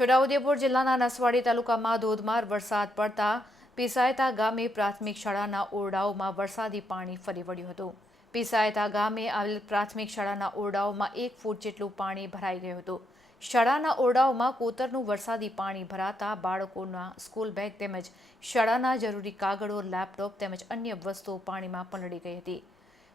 છોટાઉદેપુર જિલ્લાના નસવાડી તાલુકામાં ધોધમાર વરસાદ પડતા પીસાયતા ગામે પ્રાથમિક શાળાના ઓરડાઓમાં વરસાદી પાણી ફરી વળ્યું હતું. પીસાયતા ગામે આવેલ પ્રાથમિક શાળાના ઓરડાઓમાં એક ફૂટ જેટલું પાણી ભરાઈ ગયું હતું. શાળાના ઓરડાઓમાં કોતરનું વરસાદી પાણી ભરાતા બાળકોના સ્કૂલ બેગ તેમજ શાળાના જરૂરી કાગળો, લેપટોપ તેમજ અન્ય વસ્તુઓ પાણીમાં પલળી ગઈ હતી.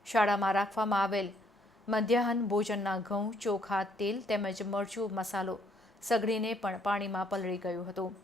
શાળામાં રાખવામાં આવેલ મધ્યાહન ભોજનના ઘઉં, ચોખા, તેલ તેમજ મરચું, મસાલો સગડીને પણ પાણીમાં પલળી ગયું હતું.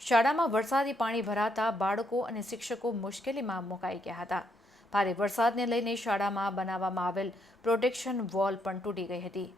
શાળામાં વરસાદી પાણી ભરાતા બાળકો અને શિક્ષકો મુશ્કેલીમાં મુકાઈ ગયા હતા. ભારે વરસાદને લઈને શાળામાં બનાવવામાં આવેલ પ્રોટેક્શન વોલ પણ તૂટી ગઈ હતી.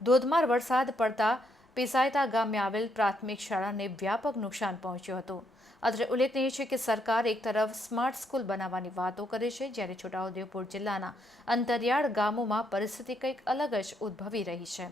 ધોધમાર વરસાદ પડતા પીસાયતા ગામે આવેલ પ્રાથમિક શાળાને વ્યાપક નુકસાન પહોંચ્યું હતું. અત્રે ઉલ્લેખનીય છે કે સરકાર એક તરફ સ્માર્ટ સ્કૂલ બનાવવાની વાતો કરે છે, જ્યારે છોટાઉદેપુર જિલ્લાના અંતરિયાળ ગામોમાં પરિસ્થિતિ કંઈક અલગ જ ઉદ્ભવી રહી છે.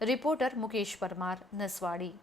રિપોર્ટર મુકેશ પરમાર નસવાડી.